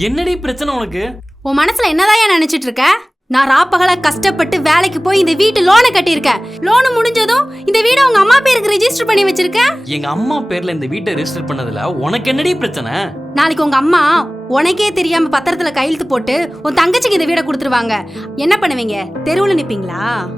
என்னடி பிரச்சனை உனக்கு? உன் மனசுல என்னதான் நினைச்சிட்டு இருக்க? நான் ராப்பகலா கஷ்டப்பட்டு வேலைக்கு போய் இந்த வீட்டு லோனை கட்டியிருக்கேன். லோனு முடிஞ்சதும் இந்த வீடை உங்க அம்மா பேருக்கு ரெஜிஸ்டர் பண்ணி வச்சிருக்கேன் எங்க அம்மா பேர்ல இந்த வீட்டை ரெஜிஸ்டர் பண்ணதுல உனக்கு என்னடி பிரச்சனை? நாளைக்கு உங்க அம்மா உனக்கே தெரியாம பத்திரத்துல கையெழுத்து போட்டு உன் தங்கச்சிக்கு இந்த வீடை கொடுத்துருவாங்க. என்ன பண்ணுவீங்க? தெருவுல நிப்பீங்களா?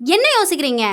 என்ன யோசிக்கிறீங்க?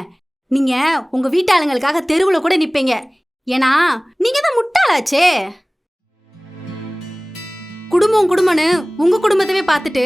நீங்க உங்க வீட்டாளுங்களுக்காக தெருவுல கூட நிப்பீங்க. ஏன்னா நீங்க தான் முட்டாளாச்சே. குடும்பம் குடும்பம்னு உங்க குடும்பத்தவே பார்த்துட்டு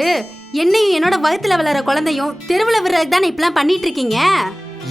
என்னையும் என்னோட வயத்துல வளர குழந்தையும் தெருவுல விடுறதுக்கு தானே இப்படிலாம் பண்ணிட்டு இருக்கீங்க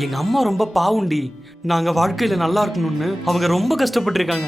எங்க அம்மா ரொம்ப பாவுண்டி. நாங்க வாழ்க்கையில நல்லா இருக்கணும்னு அவங்க ரொம்ப கஷ்டப்பட்டிருக்காங்க.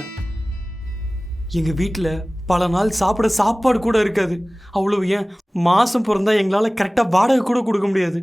எங்க வீட்டில் பல நாள் சாப்பிட சாப்பாடு கூட இருக்காது. அவ்வளவு ஏன்? மாசம் பிறந்தா எங்களால கரெக்டா வாடகை கூட கொடுக்க முடியாது.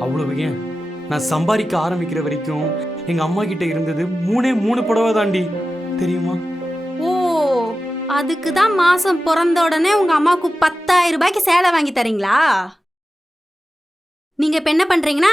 அவ்வளவு ஏன்? நான் சம்பாதிக்க ஆரம்பிக்கிற வரைக்கும் எங்க அம்மா கிட்ட இருந்தது மூணே மூணு புடவை தாண்டி தெரியுமா? அதுக்கு தான் மாசம் பிறந்த உடனே உங்க அம்மாவுக்கு பத்தாயிரம் ரூபாய்க்கு சேலை வாங்கி தரீங்களா? நீங்க இப்ப என்ன பண்றீங்கன்னா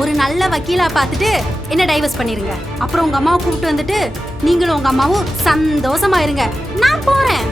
ஒரு நல்ல வக்கீலா பார்த்துட்டு என்ன டைவர்ஸ் பண்ணிருங்க. அப்புறம் உங்க அம்மாவை கூப்பிட்டு வந்துட்டு நீங்களும் உங்க அம்மாவும் சந்தோஷமா இருங்க. நான் போறேன்.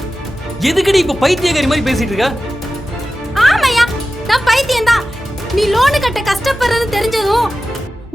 எதுக்கடி இப்ப பைத்தியக்காரி மாதிரி பேசிட்டு இருக்க? ஆமையா நான் பைத்தியம் தான் நீ லோனு கட்ட கஷ்டப்படுறது தெரிஞ்சதும்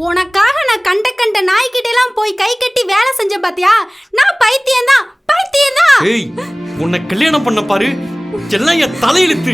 உனக்காக நான் கண்ட கண்ட நாய்கிட்ட எல்லாம் போய் கை கட்டி வேலை செஞ்ச பாத்தியா? நான் பைத்தியம் தான் பைத்தியம் தான். ஏய் உன்னை கல்யாணம் பண்ண பாரு. எல்லாம் என் தலையெழுத்து.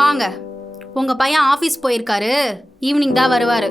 வாங்க. உங்க பையன் ஆபீஸ் போயிருக்காரு. ஈவினிங் தான் வருவாரு.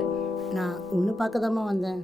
நான் ஒன்று பார்க்க வந்தேன்.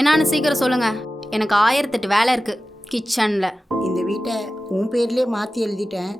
என்னன்னு சீக்கிரம் சொல்லுங்க. எனக்கு ஆயிரத்தெட்டு வேலை இருக்கு கிச்சன்ல இந்த வீட்டை உன் பேர்லேயே மாற்றி எழுதிட்டேன்.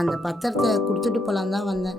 அந்த பத்திரத்தை கொடுத்துட்டு போகலான் தான் வந்தேன்.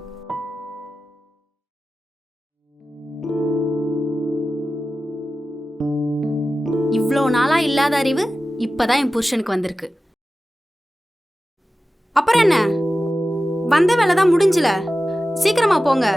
இவ்வளோ நாளா இல்லாத அறிவு இப்பதான் என் புருஷனுக்கு வந்திருக்கு. அப்புறம் என்ன? வந்த வேலை தான் முடிஞ்சல. சீக்கிரமா போங்க.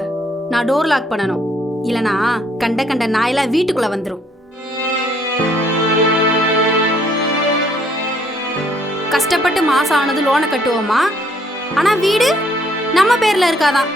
நான் டோர் லாக் பண்ணணும். இல்லனா கண்ட கண்ட நாயெல்லாம் வீட்டுக்குள்ள வந்துடும் கஷ்டப்பட்டு மாசம் ஆனது லோனை கட்டுவோமா? ஆனா வீடு நம்ம பேர்ல இருக்காதான்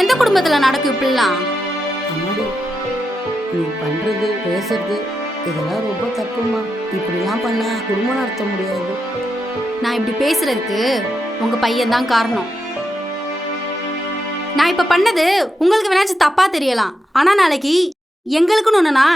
எந்த குடும்பத்துல நடக்கும் இப்படிலாம்? அம்மாடி நீ பண்ணுறது பேசுறது இதெல்லாம் ரொம்ப தப்புமா இப்படிலாம் பண்ணால் குடும்பம் நடத்த முடியாது. நான் இப்படி பேசுறதுக்கு உங்க பையன் தான் காரணம். நான் இப்ப பண்ணது உங்களுக்கு வேணாச்சும் தப்பா தெரியலாம். ஆனா நாளைக்கு எங்களுக்குன்னு ஒண்ணுனா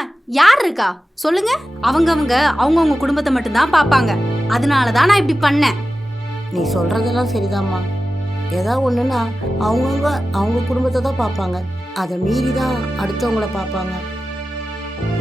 யார் இருக்கா? சொல்லுங்க. அவங்கவங்க அவங்கவங்க குடும்பத்தை மட்டும்தான் பார்ப்பாங்க. அதனால தான் நான் இப்படி பண்ணேன். நீ சொல்கிறதெல்லாம் சரிதாம்மா. ஏதாவது ஒன்றுன்னா அவங்கவுங்க அவங்க குடும்பத்தை தான் பார்ப்பாங்க. அதை மீறி தான் அடுத்தவங்கள பார்ப்பாங்க.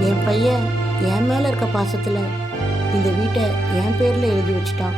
என் பையன் என் மேலே இருக்க பாசத்தில் இந்த வீட்டை என் பேரில் எழுதி வச்சிட்டான்.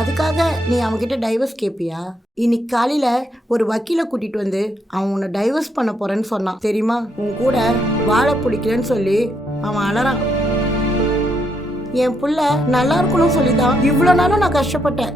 அதுக்காக நீ அவன்கிட்ட டைவர்ஸ் கேட்பியா இன்னைக்கு காலையில் ஒரு வக்கீலை கூட்டிகிட்டு வந்து அவன் உன்னை டைவர்ஸ் பண்ண போகிறேன்னு சொன்னான். தெரியுமா? உன் கூட வாழ பிடிக்கலன்னு சொல்லி அவன் அலறான் என் புள்ள நல்லா இருக்கணும்னு சொல்லி தான் இவ்வளோ நாளும் நான் கஷ்டப்பட்டேன்.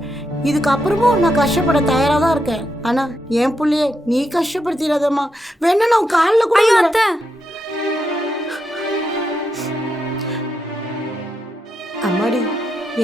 இதுக்கப்புறமும் நான் கஷ்டப்பட தயாராக தான் இருக்கேன். ஆனால் என் புள்ளைய நீ கஷ்டப்படுத்திடாதம்மா. வேணா நான் காலில் கூட அம்மாடி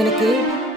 எனக்கு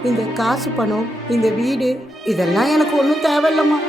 இந்த காசு பணம் இந்த வீடு இதெல்லாம் எனக்கு ஒன்றும் தேவையில்லம்மா.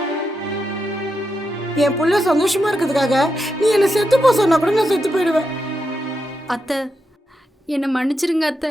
என் புள்ள சந்தோஷமா இருக்கிறதுக்காக நீ என்னை செத்து போ சொன்னா கூட நான் செத்து போயிடுவேன். அத்தை என்னை மன்னிச்சிருங்க அத்தை.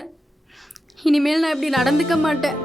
இனிமேல் நான் இப்படி நடந்துக்க மாட்டேன்.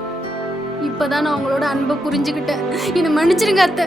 இப்பதான் நான் உங்களோட அன்பை புரிஞ்சுக்கிட்டேன். என்னை மன்னிச்சிருங்க அத்தை.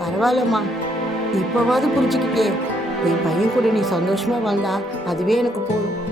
பரவாயில்லம்மா. இப்போவாது புரிஞ்சுக்கிட்டே. என் பையன் கூட நீ சந்தோஷமா வாழ்ந்தா அதுவே எனக்கு போதும்.